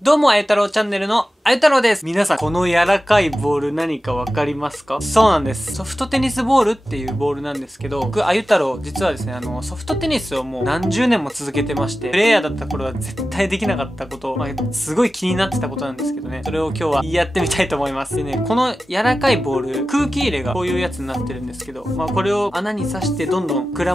どうも、あゆ太郎チャンネルのあゆ太郎です。皆さん、この柔らかいボール何かわかりますか？そうなんです。ソフトテニスボールっていうボールなんですけど、僕、あゆ太郎、実はですね、あの、ソフトテニスをもう何十年も続けてまして、プレイヤーだった頃は絶対できなかったこと、まあ、すごい気になってたことなんですけどね、それを今日はやってみたいと思います。でね、この柔らかいボール、空気入れがこういうやつになってるんですけど、まあ、これを穴に刺してどんどん膨ら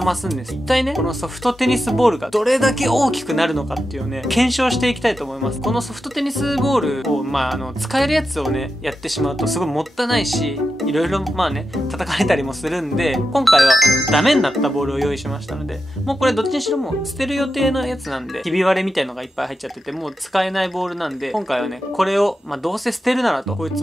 ますんです。一体ね、このソフトテニスボールがどれだけ大きくなるのかっていうね、検証していきたいと思います。このソフトテニスボールを、まあ、あの、使えるやつをね、やってしまうとすごいもったいないし、いろいろ、まあね、叩かれたりもするんで、今回は、あの、ダメになったボールを用意しましたので、もうこれどっちにしろもう捨てる予定のやつなんで、ひび割れみたいのがいっぱい入っちゃってて、もう使えないボールなんで、今回はね、これを、まあ、どうせ捨てるならと、こいつ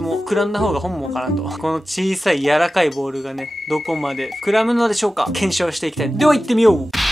も膨らんだ方が本望かなと、この小さい柔らかいボールがね、どこまで膨らむのでしょうか、検証していきたい。では行ってみよう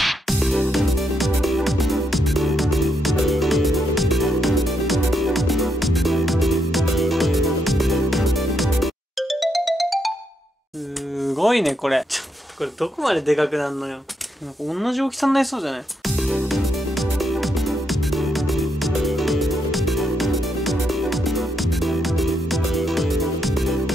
すごいねこれ。ちょっとこれどこまででかくなるのよ。なんか同じ大きさになりそうじゃない？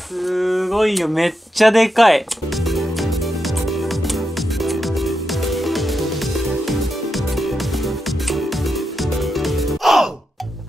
すごいよめっちゃでかい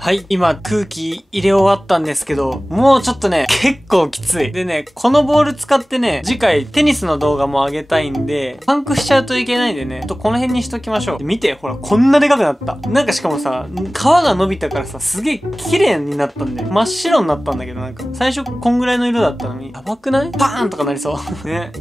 はい、今空気入れ終わったんですけど、もうちょっとね、結構きつい。でね、このボール使ってね、次回テニスの動画も上げたいんで、パンクしちゃうといけないんでね、ちょっとこの辺にしときましょう。見て、ほら、こんなでかくなった。なんかしかもさ、皮が伸びたからさ、すげえ綺麗になったんだよ。真っ白になったんだけど、なんか、最初こんぐらいの色だったのに、やばくない？パーンとかなりそう。ね。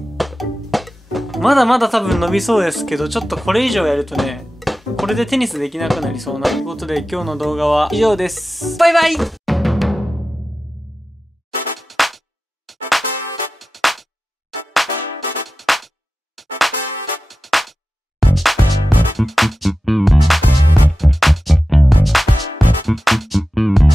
まだまだ多分伸びそうですけど、ちょっとこれ以上やるとね、これでテニスできなくなりそうなということで今日の動画は以上です。バイバイ。